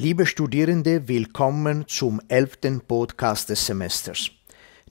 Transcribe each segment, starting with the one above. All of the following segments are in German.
Liebe Studierende, willkommen zum elften Podcast des Semesters.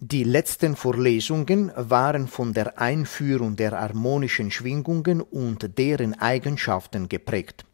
Die letzten Vorlesungen waren von der Einführung der harmonischen Schwingungen und deren Eigenschaften geprägt.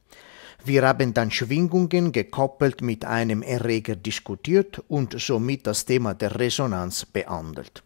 Wir haben dann Schwingungen gekoppelt mit einem Erreger diskutiert und somit das Thema der Resonanz behandelt.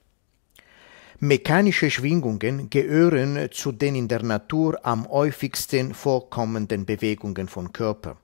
Mechanische Schwingungen gehören zu den in der Natur am häufigsten vorkommenden Bewegungen von Körper.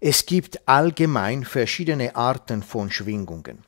Es gibt allgemein verschiedene Arten von Schwingungen.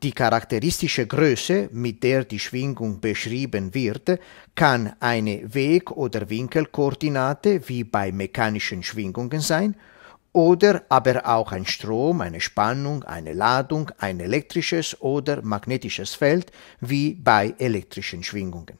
Die charakteristische Größe, mit der die Schwingung beschrieben wird, kann eine Weg- oder Winkelkoordinate wie bei mechanischen Schwingungen sein oder aber auch ein Strom, eine Spannung, eine Ladung, ein elektrisches oder magnetisches Feld wie bei elektrischen Schwingungen.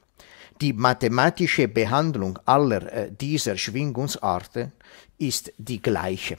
Die mathematische Behandlung aller äh, dieser Schwingungsarten ist die gleiche.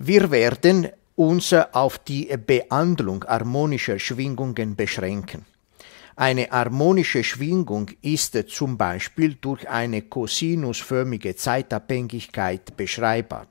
Wir werden uns auf die Behandlung harmonischer Schwingungen beschränken. Eine harmonische Schwingung ist zum Beispiel durch eine kosinusförmige Zeitabhängigkeit beschreibbar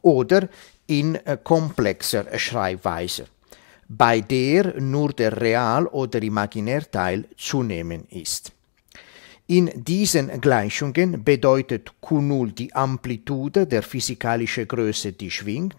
oder in komplexer Schreibweise, bei der nur der Real- oder Imaginärteil zu nehmen ist. In diesen Gleichungen bedeutet Q0 die Amplitude der physikalischen Größe, die schwingt.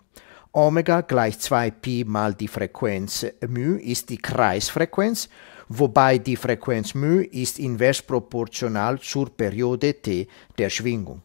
Omega gleich 2pi mal die Frequenz μ ist die Kreisfrequenz, wobei die Frequenz μ ist invers proportional zur Periode t der Schwingung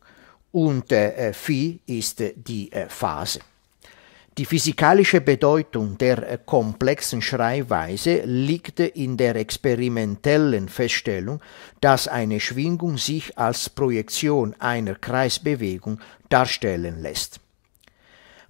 und äh, Phi ist die äh, Phase. Die physikalische Bedeutung der komplexen Schreibweise liegt in der experimentellen Feststellung, dass eine Schwingung sich als Projektion einer Kreisbewegung darstellen lässt.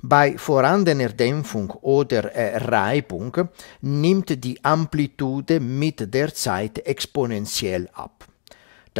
Bei vorhandener Dämpfung oder Reibung nimmt die Amplitude mit der Zeit exponentiell ab.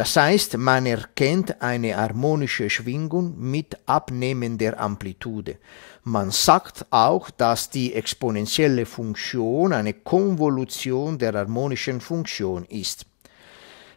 Das heißt, man erkennt eine harmonische Schwingung mit abnehmender Amplitude. Man sagt auch, dass die exponentielle Funktion eine Konvolution der harmonischen Funktion ist.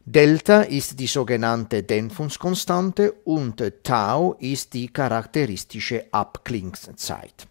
Delta ist die sogenannte Dämpfungskonstante und Tau ist die charakteristische Abklingzeit.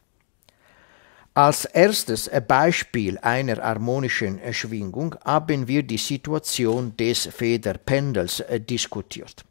Als erstes Beispiel einer harmonischen Schwingung haben wir die Situation des Federpendels diskutiert.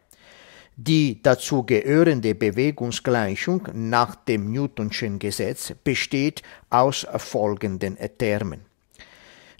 Die dazu gehörende Bewegungsgleichung nach dem Newtonschen Gesetz besteht aus folgenden Termen.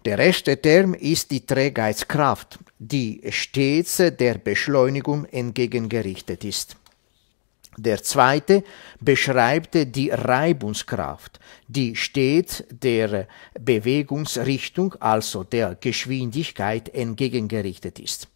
Der erste Term ist die Trägheitskraft, die stets der Beschleunigung entgegengerichtet ist. Der zweite beschreibt die Reibungskraft, die stets der Bewegungsrichtung, also der Geschwindigkeit, entgegengerichtet ist.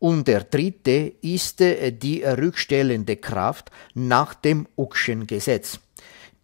Und der dritte ist die rückstellende Kraft nach dem Uckschen Gesetz.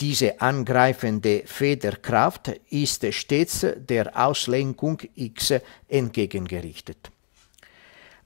Diese angreifende Federkraft ist stets der Auslenkung x entgegengerichtet.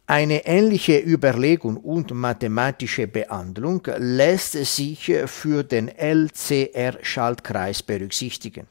Eine ähnliche Überlegung und mathematische Behandlung lässt sich für den LCR-Schaltkreis berücksichtigen.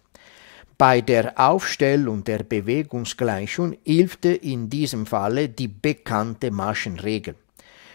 Bei der Aufstellung der Bewegungsgleichung hilft in diesem Falle die bekannte Maschenregel.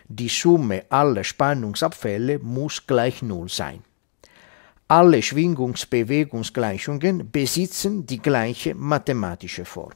Die Summe aller Spannungsabfälle muss gleich Null sein. Alle Schwingungsbewegungsgleichungen besitzen die gleiche mathematische Form.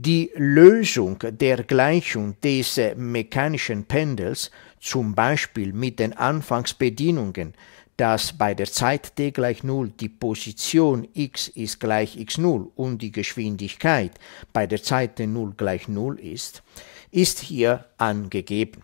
Die Lösung der Gleichung des mechanischen Pendels, zum Beispiel mit den Anfangsbedingungen, dass bei der Zeit t gleich 0 die Position x ist gleich x0 und die Geschwindigkeit bei der Zeit t 0 gleich 0 ist, ist hier angegeben.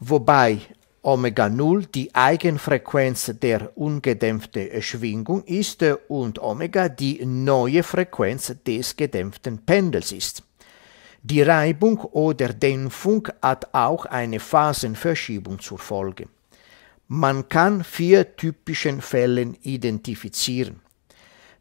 Wobei Omega 0 die Eigenfrequenz der ungedämpften Schwingung ist und Omega die neue Frequenz des gedämpften Pendels ist. Die Reibung oder Dämpfung hat auch eine Phasenverschiebung zur Folge. Man kann vier typischen Fällen identifizieren.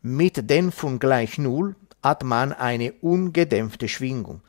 Mit Dämpfung gleich Null hat man eine ungedämpfte Schwingung.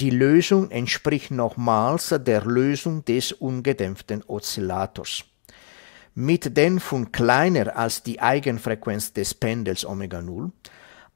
Die Lösung entspricht nochmals der Lösung des ungedämpften Oszillators. Mit Dämpfung kleiner als die Eigenfrequenz des Pendels Omega 0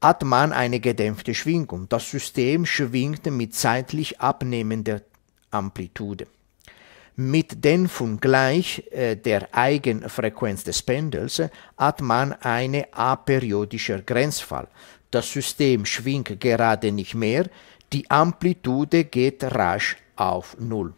hat man eine gedämpfte Schwingung. Das System schwingt mit zeitlich abnehmender Amplitude. Mit den von gleich äh, der Eigenfrequenz des Pendels hat man eine aperiodischer Grenzfall. Das System schwingt gerade nicht mehr, die Amplitude geht rasch auf Null.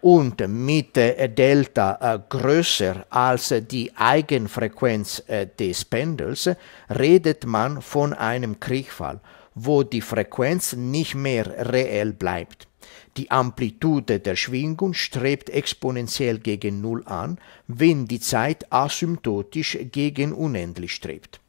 Und mit Delta äh, größer als die Eigenfrequenz äh, des Pendels redet man von einem Kriegfall, wo die Frequenz nicht mehr reell bleibt. Die Amplitude der Schwingung strebt exponentiell gegen Null an, wenn die Zeit asymptotisch gegen unendlich strebt.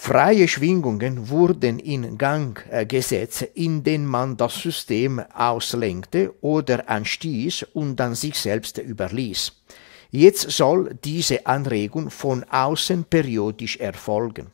Freie Schwingungen wurden in Gang äh, gesetzt, indem man das System auslenkte oder anstieß und dann sich selbst überließ. Jetzt soll diese Anregung von außen periodisch erfolgen.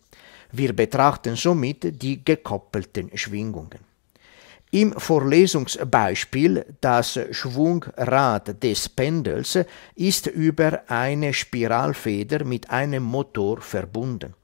Wir betrachten somit die gekoppelten Schwingungen. Im Vorlesungsbeispiel das Schwungrad des Pendels ist über eine Spiralfeder mit einem Motor verbunden,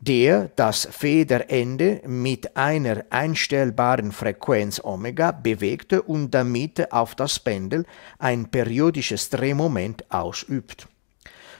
der das Federende mit einer einstellbaren Frequenz Omega bewegte und damit auf das Pendel ein periodisches Drehmoment ausübt.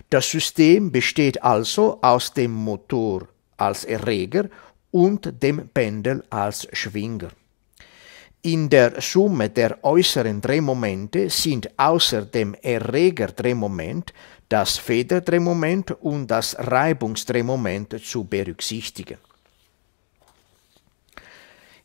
Das System besteht also aus dem Motor als Erreger und dem Pendel als Schwinger. In der Summe der äußeren Drehmomente sind außer dem Erregerdrehmoment das Federdrehmoment und das Reibungsdrehmoment zu berücksichtigen.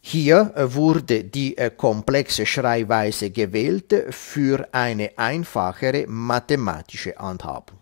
Hier wurde die äh, komplexe Schreibweise gewählt für eine einfachere mathematische Handhabung.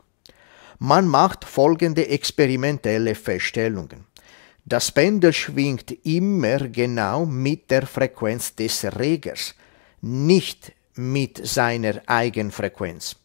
Man macht folgende experimentelle Feststellungen. Das Pendel schwingt immer genau mit der Frequenz des Erregers, nicht mit seiner Eigenfrequenz.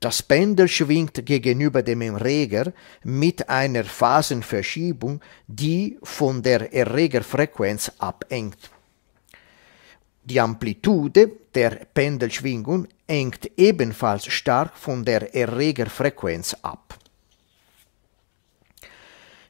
Das Pendel schwingt gegenüber dem Erreger mit einer Phasenverschiebung, die von der Erregerfrequenz abhängt. Die Amplitude der Pendelschwingung hängt ebenfalls stark von der Erregerfrequenz ab.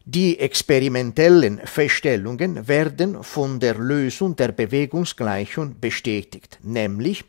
Die experimentellen Feststellungen werden von der Lösung der Bewegungsgleichung bestätigt, nämlich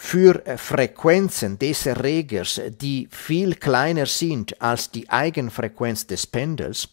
für Frequenzen des Erregers, die viel kleiner sind als die Eigenfrequenz des Pendels,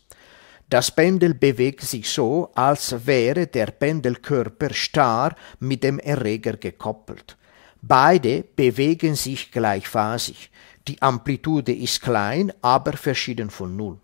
das Pendel bewegt sich so, als wäre der Pendelkörper starr mit dem Erreger gekoppelt. Beide bewegen sich gleichphasig. Die Amplitude ist klein, aber verschieden von Null.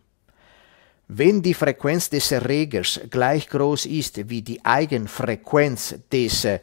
Wenn die Frequenz des Erregers gleich groß ist wie die Eigenfrequenz des äh,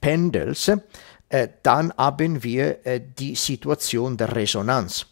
Pendels, äh, dann haben wir äh, die Situation der Resonanz.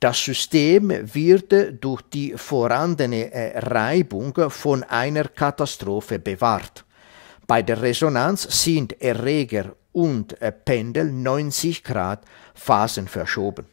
Das System wird durch die vorhandene äh, Reibung von einer Katastrophe bewahrt. Bei der Resonanz sind Erreger und äh, Pendel 90 Grad Phasen verschoben.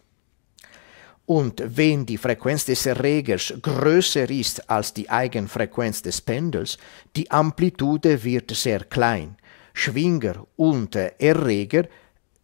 Und wenn die Frequenz des Erregers größer ist als die Eigenfrequenz des Pendels, die Amplitude wird sehr klein. Schwinger und Erreger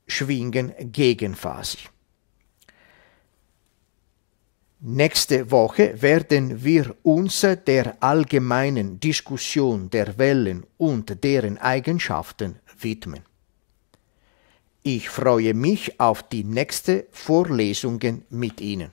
schwingen gegenphasig. Nächste Woche werden wir uns der allgemeinen Diskussion der Wellen und deren Eigenschaften widmen. Ich freue mich auf die nächste Vorlesungen mit Ihnen.